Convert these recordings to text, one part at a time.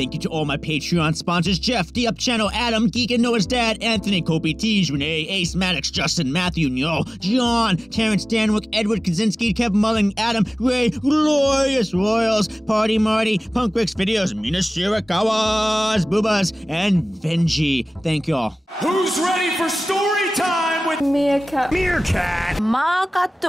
Thank you to all my Patreon sponsors Jeff, D Up Channel, Adam, Geek and Noah's Dad, Anthony, Kobe Tees, Renee, Ace, Maddox, Justin, Matthew, Neil, John, Terrence Danwick, Edward Kaczynski, Kevin Mulling, Adam, Ray, Glorious Royals, Party Marty, Punk Rick's Videos, Mina Shirakawa's, Boobas, and Benji. Thank y'all. Who's ready for story time with Meerkat? Meerkat! Margaret!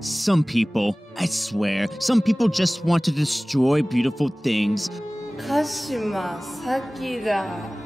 Some people, I swear, some people just want to destroy beautiful things. Kashima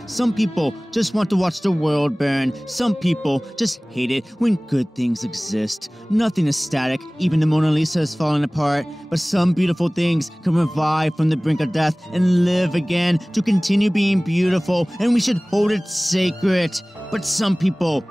Some people just want to watch the world burn. Some people just hate it when good things exist. Nothing is static, even the Mona Lisa is falling apart. But some beautiful things can revive from the brink of death and live again to continue being beautiful, and we should hold it sacred. But some people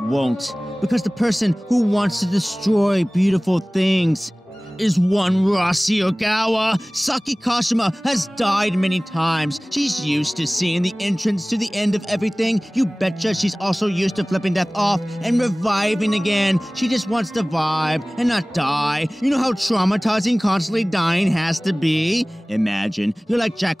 won't, because the person who wants to destroy beautiful things is one Rossi Ogawa. Saki Kashima has died many times. She's used to seeing the entrance to the end of everything. You betcha she's also used to flipping death off and reviving again. She just wants to vibe and not die. You know how traumatizing constantly dying has to be? Imagine you're like Jack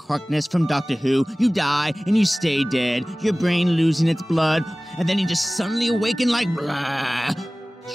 Harkness from Doctor Who. You die and you stay dead, your brain losing its blood, and then you just suddenly awaken like blah.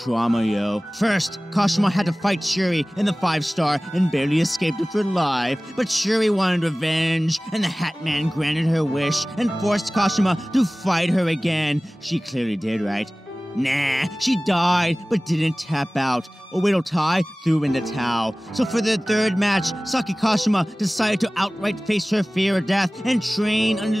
Trauma, yo. First, Kashima had to fight Syuri in the five star and barely escaped with her life. But Syuri wanted revenge, and the Hat Man granted her wish and forced Kashima to fight her again. She clearly did, right? Nah, she died, but didn't tap out. Oedo Tai threw in the towel. So for the third match, Saki Kashima decided to outright face her fear of death and train under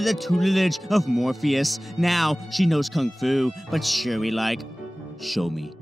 the tutelage of Morpheus. Now she knows Kung Fu, but Syuri like, show me.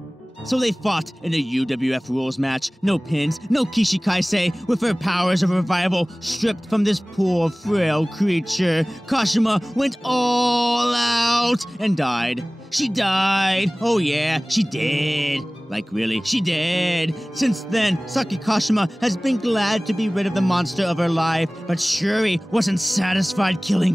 So they fought in a UWF rules match. No pins, no Kishi Kaisei, with her powers of revival stripped from this poor, frail creature. Kashima went all out and died. She died. Oh, yeah, she did. Like, really, she did. Since then, Saki Kashima has been glad to be rid of the monster of her life, but Syuri wasn't satisfied killing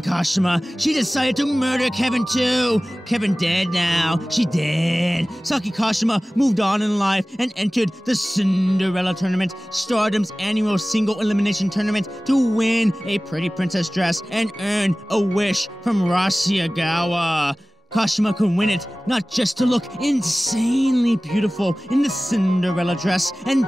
Kashima. She decided to murder Kevin too. Kevin dead now. She did. Saki Kashima moved on in life and entered the Cinderella tournament, Stardom's annual single elimination tournament, to win a pretty princess dress and earn a wish from Rossi Ogawa. Kashima can win it, not just to look insanely beautiful in the Cinderella dress and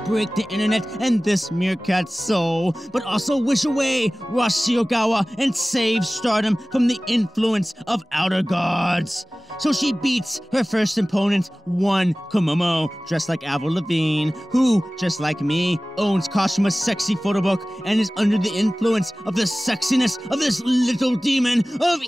break the internet and this meerkat's soul, but also wish away Rossi Ogawa and save stardom from the influence of outer gods. So she beats her first opponent, one Komomo, dressed like Avril Lavigne, who, just like me, owns Kashima's sexy photo book and is under the influence of the sexiness of this little demon of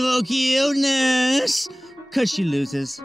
evil cuteness. Cause she loses.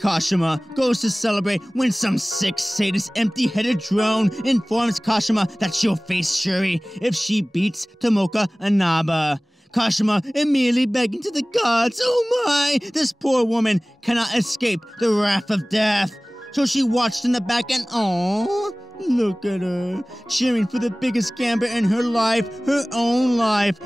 Kashima goes to celebrate when some sick sadist empty-headed drone informs Kashima that she'll face Syuri if she beats Tomoka Inaba. Kashima immediately begging to the gods, oh my, this poor woman cannot escape the wrath of death. So she watched in the back and oh, look at her, cheering for the biggest gambit in her life, her own life.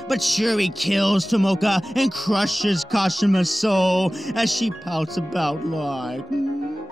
But Syuri kills Tomoka and crushes Kashima's soul as she pouts about like. "Hmm."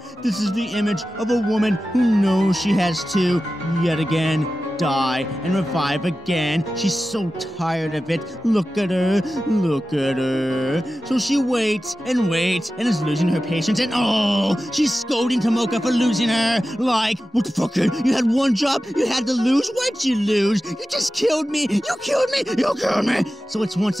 This is the image of a woman who knows she has to, yet again, die and revive again. She's so tired of it. Look at her, look at her. So she waits and waits and is losing her patience. And oh, she's scolding Tomoka for losing her. Like, what the fuck? You had one job, you had to lose. Why'd you lose? You just killed me. You killed me. You killed me. So it's once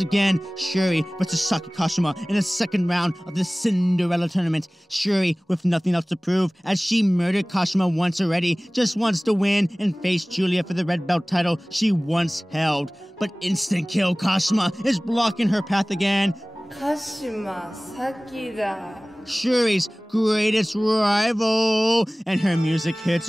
again Syuri versus Saki Kashima in the second round of the Cinderella tournament. Syuri with nothing else to prove, as she murdered Kashima once already, just wants to win and face Giulia for the red belt title she once held. But instant kill Kashima is blocking her path again. Kashima Sakida. Syuri's greatest rival, and her music hits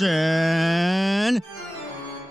in.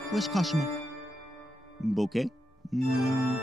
Where's Kashima? Bouquet? Mm.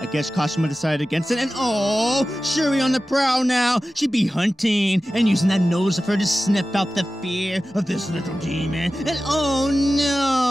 I guess Kashima decided against it, and oh, Syuri on the prowl now. She'd be hunting and using that nose of her to sniff out the fear of this little demon. And oh no,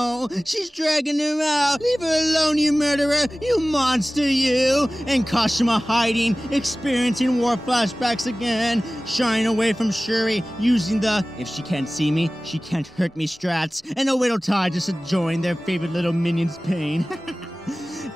She's dragging her out! Leave her alone, you murderer! You monster, you! And Kashima hiding, experiencing war flashbacks again, shying away from Syuri, using the if she can't see me, she can't hurt me strats, and Oedo Tai just enjoying their favorite little minion's pain.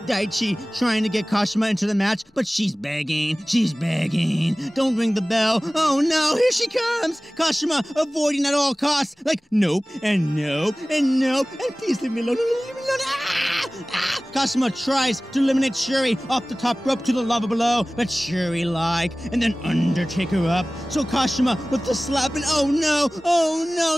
Daichi trying to get Kashima into the match, but she's begging. She's begging. Don't ring the bell. Oh no, here she comes. Kashima avoiding at all costs. Like, nope, and nope, and nope, and please leave me alone. Leave me alone. Ah! Ah! Kashima tries to eliminate Syuri off the top rope to the lava below, but Syuri like, and then Undertaker up. So Kashima with the slap, and oh no, oh no,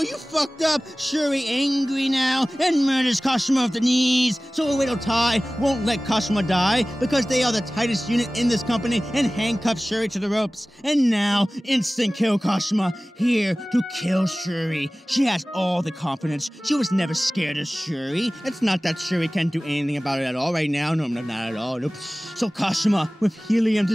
you fucked up. Syuri angry now and murders Kashima with the knees. So Oedo Tai won't let Kashima die because they are the tightest unit in this company and handcuff Syuri to the ropes. And now, instant kill Kashima, here to kill Syuri. She has all the confidence. She was never scared of Syuri. It's not that Syuri can't do anything about it at all right now. No, no, not at all. Nope. So Kashima with helium to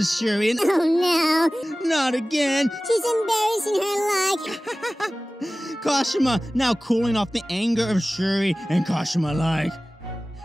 Syuri and Oh no, not again. she's embarrassing her like. Kashima now cooling off the anger of Syuri and Kashima like.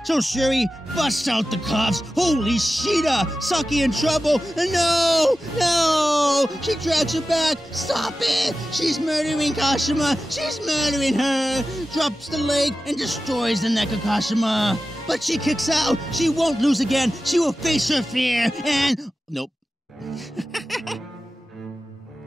So Syuri busts out the cuffs. Holy Sheeta! Saki in trouble. No! No! She drags her back. Stop it! She's murdering Kashima. She's murdering her. Drops the leg and destroys the neck of Kashima. But she kicks out. She won't lose again. She will face her fear and. Nope.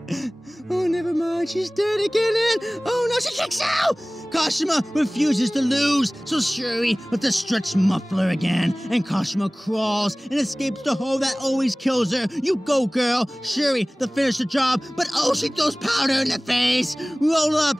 Oh, never mind. She's dead again. And oh no, she kicks out. Kashima refuses to lose, so Syuri with the stretch muffler again, and Kashima crawls and escapes the hole that always kills her. You go, girl. Syuri to finish the job, but oh, she throws powder in the face. Roll up.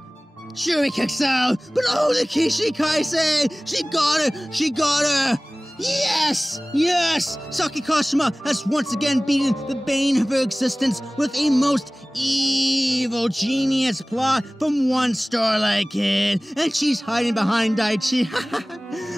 Syuri kicks out, but oh, the Kishi Kaisei! She got her! She got her! Yes! Yes! Saki Kashima has once again beaten the bane of her existence with a most evil genius plot from one Starlight Kid. And she's hiding behind Daichi.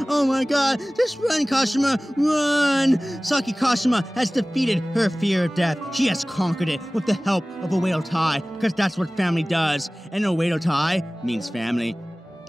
oh my god, just run, Kashima, run! Saki Kashima has defeated her fear of death. She has conquered it with the help of Oedo Tai, because that's what family does. And Oedo Tai means family.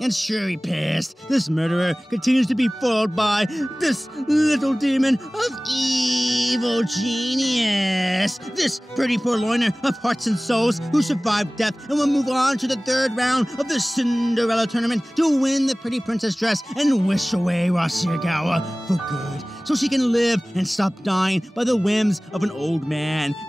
And Syuri passed, This murderer continues to be foiled by this little demon of evil genius. This pretty purloiner of hearts and souls who survived death and will move on to the third round of the Cinderella tournament to win the pretty princess dress and wish away Rossi Ogawa for good so she can live and stop dying by the whims of an old man.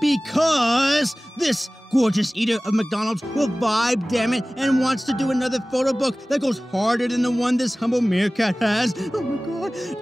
Because this gorgeous eater of McDonald's will vibe, damn it, and wants to do another photo book that goes harder than the one this humble meerkat has. Oh my god.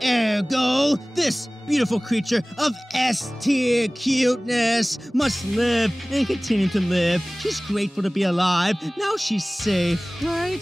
Ergo, this beautiful creature of S tier cuteness must live and continue to live. She's grateful to be alive. Now she's safe, right?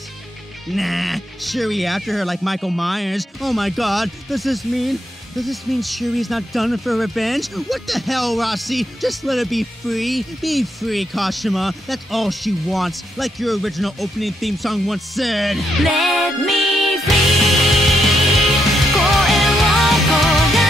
Nah, Syuri after her like Michael Myers. Oh my god, does this mean does this mean Syuri's not done with her revenge? What the hell, Rossi? Just let her be free. Be free, Kashima. That's all she wants, like your original opening theme song once said. Let me free.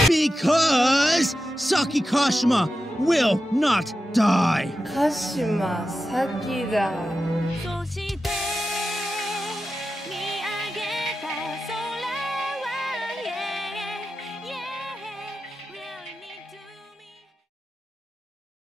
Because Saki Kashima will not die. Kashima Saki da.